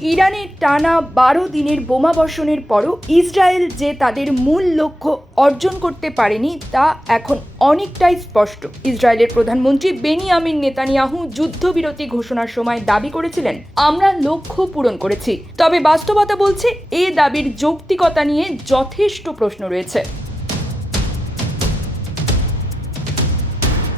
ইরানে টানা বারো দিনের বোমাবর্ষণের পরও ইসরায়েল যে তাদের মূল লক্ষ্য অর্জন করতে পারেনি, তা এখন অনেকটাই স্পষ্ট। ইসরায়েলের প্রধানমন্ত্রী বেনিয়ামিন নেতানিয়াহু যুদ্ধবিরতি ঘোষণার সময় দাবি করেছিলেন, আমরা লক্ষ্য পূরণ করেছি। তবে বাস্তবতা বলছে, এ দাবির যৌক্তিকতা নিয়ে যথেষ্ট প্রশ্ন রয়েছে।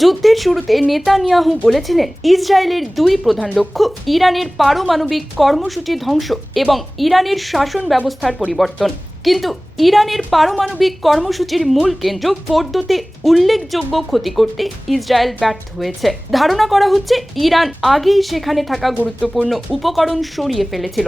যুদ্ধের শুরুতে নেতানিয়াহু বলেছিলেন, ইসরায়েলের দুই প্রধান লক্ষ্য, ইরানের পারমাণবিক কর্মসূচি ধ্বংস এবং ইরানের শাসন ব্যবস্থার পরিবর্তন। কিন্তু ইরানের পারমাণবিক কর্মসূচির মূল কেন্দ্র ফোর্দোতে উল্লেখযোগ্য ক্ষতি করতে ইসরায়েল ব্যর্থ হয়েছে। ধারণা করা হচ্ছে, ইরান আগেই সেখানে থাকা গুরুত্বপূর্ণ উপকরণ সরিয়ে ফেলেছিল।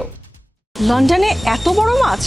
লন্ডনে এত বড় মাছ?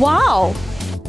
ওয়াও!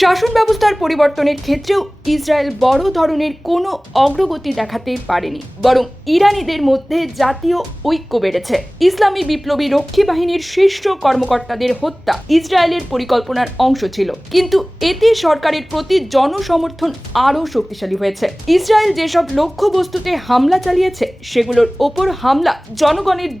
শাসন ব্যবস্থার পরিবর্তনের ক্ষেত্রেও ইসরায়েল বড় ধরনের কোনো অগ্রগতি দেখাতে পারেনি, বরং ইরানিদের মধ্যে জাতীয় ঐক্য বেড়েছে। ইসলামী বিপ্লবী রক্ষী বাহিনীর শীর্ষ কর্মকর্তাদের হত্যা ইসরায়েলের পরিকল্পনার অংশ ছিল। কিন্তু এতে সরকারের প্রতি জনসমর্থন আরও শক্তিশালী হয়েছে। ইসরায়েল যেসব লক্ষ্যবস্তুতে হামলা চালিয়েছে, সেগুলোর ওপর হামলা জনগণের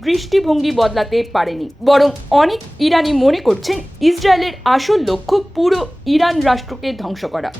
দৃষ্টিভঙ্গি বদলাতে পারেনি। বরং অনেক ইরানি মনে করছেন, ইসরায়েলের আসল লক্ষ্য পুরো ইরান রাষ্ট্রকে ধ্বংস করা।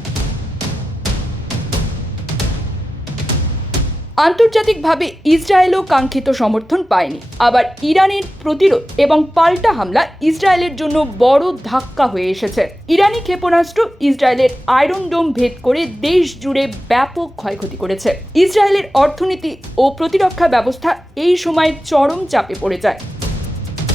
আন্তর্জাতিকভাবে ইসরায়েলও কাঙ্ক্ষিত সমর্থন পায়নি। আবার ইরানের প্রতিরোধ এবং পাল্টা হামলা ইসরায়েলের জন্য বড় ধাক্কা হয়ে এসেছে। ইরানি ক্ষেপণাস্ত্র ইসরায়েলের আয়রন ডোম ভেদ করে দেশ জুড়ে ব্যাপক ক্ষয়ক্ষতি করেছে। ইসরায়েলের অর্থনীতি ও প্রতিরক্ষা ব্যবস্থা এই সময় চরম চাপে পড়ে যায়।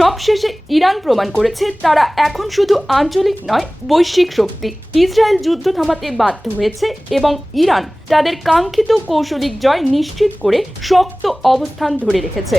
সবশেষে ইরান প্রমাণ করেছে তারা এখন শুধু আঞ্চলিক নয়, বৈশ্বিক শক্তি। ইসরায়েল যুদ্ধ থামাতে বাধ্য হয়েছে এবং ইরান তাদের কাঙ্ক্ষিত কৌশলিক জয় নিশ্চিত করে শক্ত অবস্থান ধরে রেখেছে।